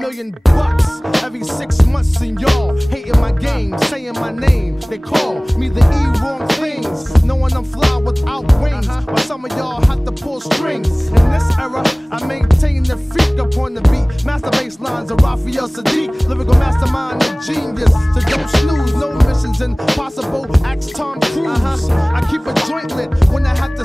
million bucks every six months, and y'all hating my game, saying my name. They call me the E wrong things, knowing I'm fly without wings. While uh-huh. some of y'all have to pull strings. In this era, I maintain the freak upon the beat. Master bass lines of Raphael Saadiq, lyrical mastermind and genius. So don't snooze, no missions impossible. Ask Tom Cruise. Uh-huh. I keep a joint lit when I have to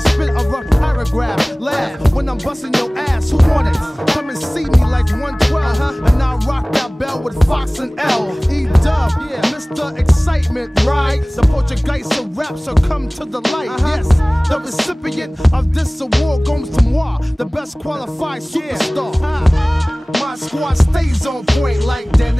spit a rough paragraph. Laugh when I'm busting your ass. Who want it? Come and see me like 112. Uh-huh. And I rock that bell with Fox and L. E Dub, yeah, Mr. Excitement, right? The Portuguese of rap, so come to the light. Uh-huh. Yes, the recipient of this award goes to moi, the best qualified superstar. Uh-huh. My squad stays on point like that.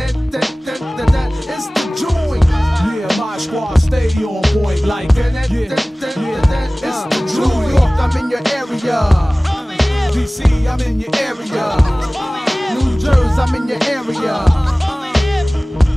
It's the joint. Yeah, my squad stay on point like That, yeah, yeah. It's the joint. New York, I'm in your area. DC, I'm in your area. New Jersey, I'm in your area. Uh-huh.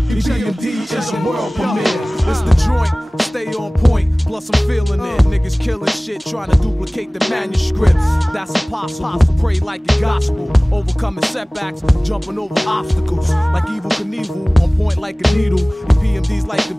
EPMD is a world premiere. It's the joint, stay on point. Plus I'm feeling it. Niggas killing shit, trying to duplicate the manuscripts. That's impossible. Pray like a gospel, overcoming setbacks, jumping over obstacles. Like Evel Knievel, on point like a needle. EPMD's like the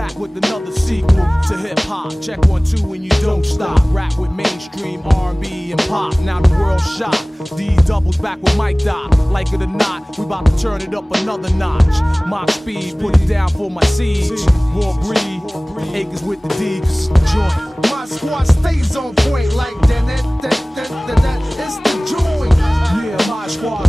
back with another sequel to hip hop. Check one two and you don't stop. Rap with mainstream R&B and pop. Now the world shocked. D doubles back with Mike Doc. Like it or not, we about to turn it up another notch. My speed, put it down for my seeds. Raw breed, acres with the D, 'cause the joint. My squad stays on point like that, that, that, that, that, that. It's the joint. Yeah, my squad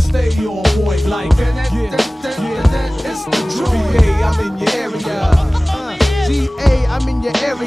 stay on point like That, that, yeah, that, that, yeah. that, that. It's the joint.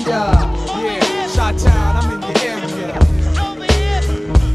Yeah, Shot Town, I'm in your area.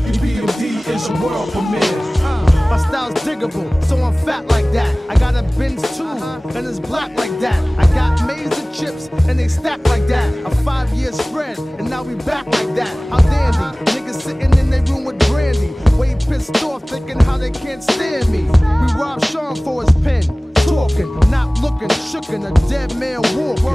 EPMD is a world premiere. Uh, my style's diggable, so I'm fat like that. I got a Benz too, and it's black like that. I got maize and chips, and they stack like that. A five year spread, and now we back like that. How dandy. Niggas sitting in their room with brandy. Way pissed off, thinking how they can't stand me. We robbed Sean for his pen. Talking, not looking, shookin' a dead man walking.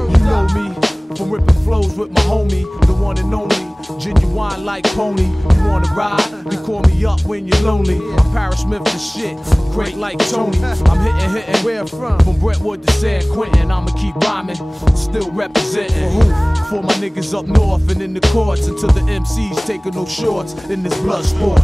From ripping flows with my homie, the one and only. Ginuwine like pony. You wanna ride? You call me up when you're lonely. I'm Parrish the shit, great like Tony. I'm hitting, hitting. Where from? From Brentwood to San Quentin, I'ma keep rhyming, still representing. For who? For my niggas up north and in the courts until the MCs taking no shorts in this blood sport.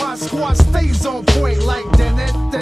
My squad stays on point like that,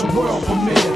A world premiere.